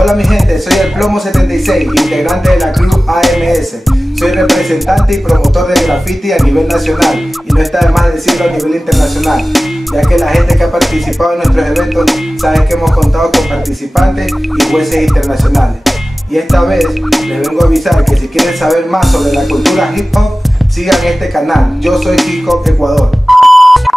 Hola mi gente, soy el Plomo 76, integrante de la Club AMS. Soy representante y promotor de graffiti a nivel nacional y no está de más decirlo a nivel internacional, ya que la gente que ha participado en nuestros eventos sabe que hemos contado con participantes y jueces internacionales. Y esta vez les vengo a avisar que si quieren saber más sobre la cultura hip hop, sigan este canal. Yo soy Hip Hop Ecuador.